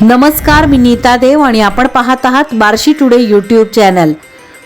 नमस्कार मी नीता देव आणि आपण पाहत आहात Barshi today YouTube channel.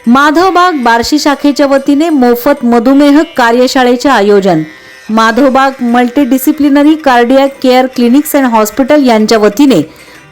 Madhavbaug Barshi शाखेच्या वतीने मोफत मधुमेह कार्यशाळेचे आयोजन. Madhavbaug multidisciplinary cardiac care clinics and hospital यांच्या वतीने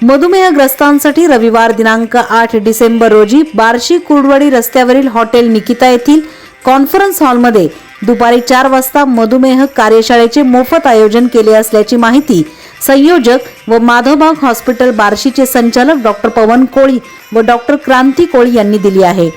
मधुमेहग्रस्तांसाठी रविवार दिनांक आठ डिसेंबर रोजी बार्शी कुर्डवाडी रस्त्यावरील हॉटेल निकिता येथील कॉन्फरन्स हॉलमध्ये दुपारी चार वाजता मधुमेह कार्यशाळेचे मोफत आयोजन केले असल्याची माहिती संयोजक व माधवबाग हॉस्पिटल बार्शीचे संचालक डॉक्टर पवन कोळी व डॉक्टर क्रांती कोळी यांनी दिली आहे.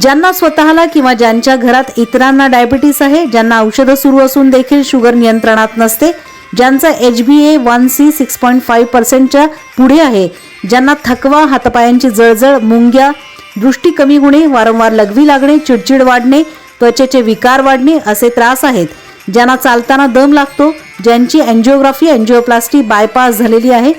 ज्यांना स्वतःला किंवा ज्यांच्या घरात इतरांना डायबिटीस आहे ज्यांना औषधं सुरू असून देखील शुगर नियंत्रणात नसते ज्यांचा H B A one C six point five पर्सेंटच्या पुढे आहे ज्यांना थकवा हातापायांची जळजळ मुंग्या दृष्टी कमी होणे वारंवार लघवी लागणे चिडचिड वाढणे त्वचेचे विकार वाढणे असे त्रास आहेत. ज्यांना चालताना दम लागतो ज्यांची अँजिओग्राफी अँजिओप्लास्टी बायपास झालेली आहे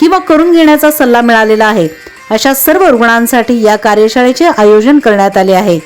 किंवा करून घेण्याचा सल्ला मिळालेला आहे अशा सर्व रुग्णांसाठी या कार्यशाळेचे आयोजन करण्यात आले आहे.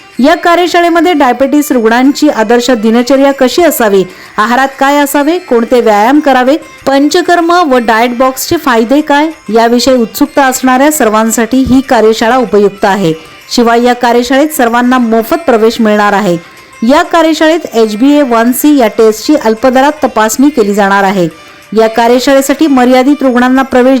या कार्यशाळेमध्ये डायबेटीस रुग्णांची आदर्श दिनचर्या कशी असावी आहारात काय असावे कोणते व्यायाम करावे पंचकर्म व डाएट बॉक्सचे फायदे काय याविषयी उत्सुकता असणाऱ्या सर्वांसाठी ही कार्यशाळा उपयुक्त आहे. शिवाय या कार्यशाळेत सर्वांना मोफत प्रवेश मिळणार आहे. या कार्यशाळेत H B A one C या टेस्टची अल्पदरात तपासणी केली जाणार आहे. या कार्यशाळेसाठी मर्यादित रुग्णांना प्रवेश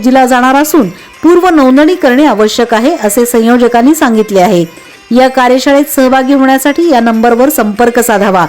दिला जाणार असून पूर्व नोंदणी करणे आवश्यक आहे असे संयोजकांनी सांगितले आहे. या कार्यशाळेत सहभागी होण्यासाठी या नंबरवर संपर्क साधावा.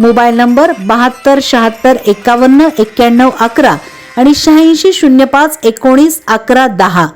मोबाईल नंबर बहात्तर शहात्तर एकावन्न एक्क्याण्णव अकरा आणि शहाऐंशी शून्य पाच एकोणीस अकरा दहा.